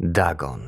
Dagon.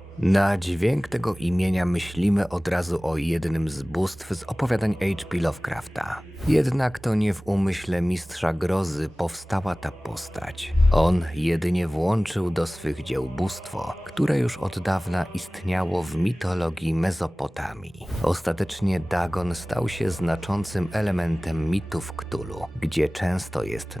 Na dźwięk tego imienia myślimy od razu o jednym z bóstw z opowiadań H.P. Lovecrafta. Jednak to nie w umyśle mistrza grozy powstała ta postać. On jedynie włączył do swych dzieł bóstwo, które już od dawna istniało w mitologii Mezopotamii. Ostatecznie Dagon stał się znaczącym elementem mitów Cthulhu, gdzie często jest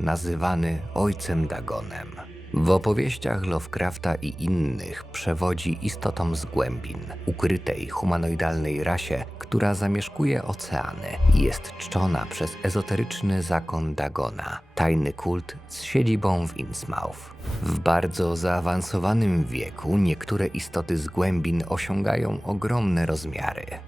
nazywany ojcem Dagonem. W opowieściach Lovecrafta i innych przewodzi istotom z głębin, ukrytej humanoidalnej rasie, która zamieszkuje oceany i jest czczona przez ezoteryczny zakon Dagona, tajny kult z siedzibą w Innsmouth. W bardzo zaawansowanym wieku niektóre istoty z głębin osiągają ogromne rozmiary.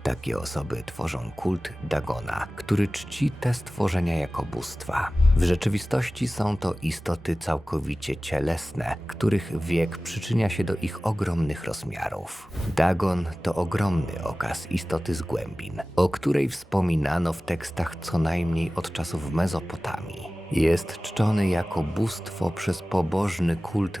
Takie osoby tworzą kult Dagona, który czci te stworzenia jako bóstwa. W rzeczywistości są to istoty całkowicie cielesne, których wiek przyczynia się do ich ogromnych rozmiarów. Dagon to ogromny okaz istoty z głębin, o której wspominano w tekstach co najmniej od czasów Mezopotamii. Jest czczony jako bóstwo przez pobożny kult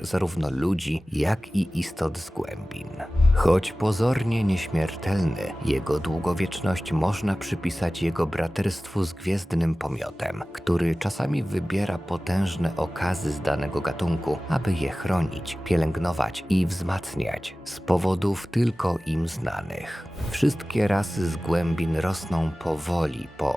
zarówno ludzi, jak i istot z głębin. Choć pozornie nieśmiertelny, jego długowieczność można przypisać jego braterstwu z gwiezdnym pomiotem, który czasami wybiera potężne okazy z danego gatunku, aby je chronić, pielęgnować i wzmacniać z powodów tylko im znanych. Wszystkie rasy z głębin rosną powoli po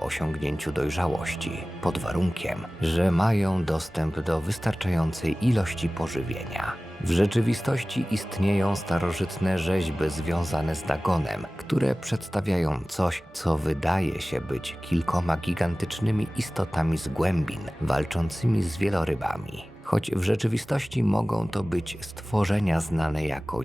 osiągnięciu dojrzałości, pod warunkiem, że mają dostęp do wystarczającej ilości pożywienia. W rzeczywistości istnieją starożytne rzeźby związane z Dagonem, które przedstawiają coś, co wydaje się być kilkoma gigantycznymi istotami z głębin, walczącymi z wielorybami. Choć w rzeczywistości mogą to być stworzenia znane jako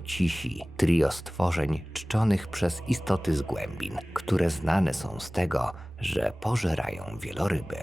cisi, trio stworzeń czczonych przez istoty z głębin, które znane są z tego, że pożerają wieloryby.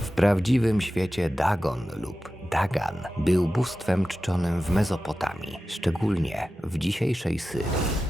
W prawdziwym świecie Dagon lub Dagan był bóstwem czczonym w Mezopotamii, szczególnie w dzisiejszej Syrii.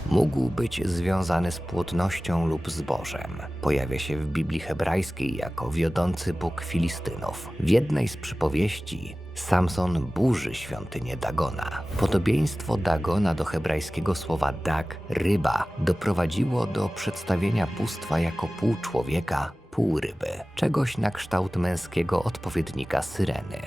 Mógł być związany z płodnością lub zbożem. Pojawia się w Biblii hebrajskiej jako wiodący bóg Filistynów. W jednej z przypowieści Samson burzy świątynię Dagona. Podobieństwo Dagona do hebrajskiego słowa dag, ryba, doprowadziło do przedstawienia bóstwa jako pół człowieka, pół ryby, czegoś na kształt męskiego odpowiednika syreny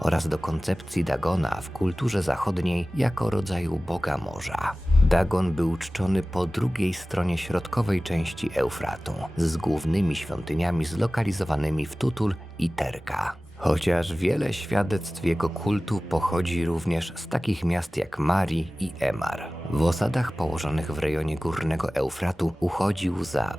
oraz do koncepcji Dagona w kulturze zachodniej jako rodzaju boga morza. Dagon był czczony po drugiej stronie środkowej części Eufratu, z głównymi świątyniami zlokalizowanymi w Tutul i Terka. Chociaż wiele świadectw jego kultu pochodzi również z takich miast jak Mari i Emar. W osadach położonych w rejonie górnego Eufratu uchodził za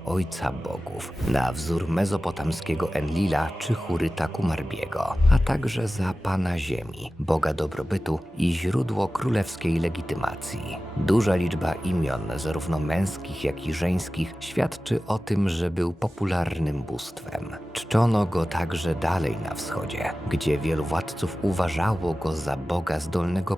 ojca bogów, na wzór mezopotamskiego Enlila czy Huryta Kumarbiego, a także za pana ziemi, boga dobrobytu i źródło królewskiej legitymacji. Duża liczba imion, zarówno męskich, jak i żeńskich, świadczy o tym, że był popularnym bóstwem. Czczono go także dalej na wschodzie, gdzie wielu władców uważało go za boga zdolnego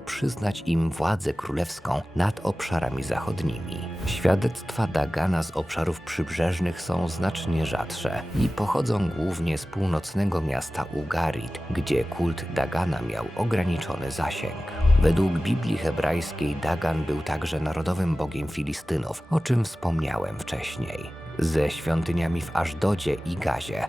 przyznać im władzę królewską nad obszarami zachodnimi. Świadectwa Dagana z obszarów przybrzeżnych są znacznie rzadsze i pochodzą głównie z północnego miasta Ugarit, gdzie kult Dagana miał ograniczony zasięg. Według Biblii hebrajskiej Dagan był także narodowym bogiem Filistynów, o czym wspomniałem wcześniej ze świątyniami w Ażdodzie i Gazie,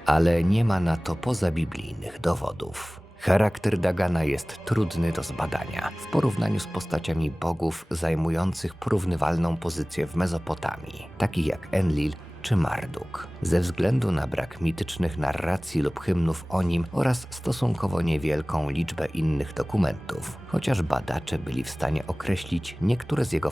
ale nie ma na to pozabiblijnych dowodów. Charakter Dagana jest trudny do zbadania w porównaniu z postaciami bogów zajmujących porównywalną pozycję w Mezopotamii, takich jak Enlil czy Marduk, ze względu na brak mitycznych narracji lub hymnów o nim oraz stosunkowo niewielką liczbę innych dokumentów, chociaż badacze byli w stanie określić niektóre z jego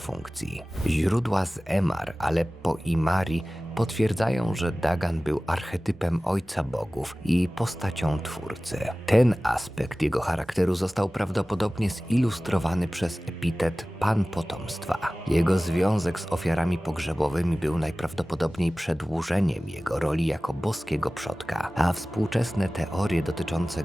funkcji. Źródła z Emar, Aleppo i Mari potwierdzają, że Dagan był archetypem ojca bogów i postacią twórcy. Ten aspekt jego charakteru został prawdopodobnie zilustrowany przez epitet pan potomstwa. Jego związek z ofiarami pogrzebowymi był najprawdopodobniej przedłużeniem jego roli jako boskiego przodka, a współczesne teorie dotyczące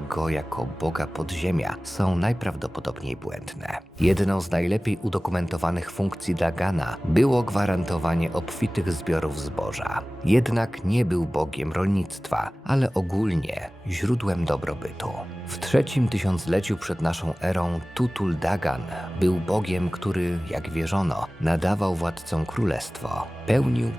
go jako boga podziemia są najprawdopodobniej błędne. Jedną z najlepiej udokumentowanych funkcji Dagana było gwarantowanie obfitych zbiorów zboża. Jednak nie był bogiem rolnictwa, ale ogólnie źródłem dobrobytu. W trzecim tysiącleciu przed naszą erą Tutul Dagan był bogiem, który, jak wierzono, nadawał władcom królestwo. Pełnił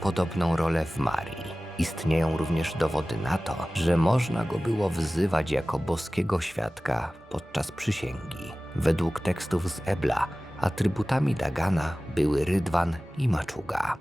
podobną rolę w Marii. Istnieją również dowody na to, że można go było wzywać jako boskiego świadka podczas przysięgi. Według tekstów z Ebla atrybutami Dagana były rydwan i maczuga.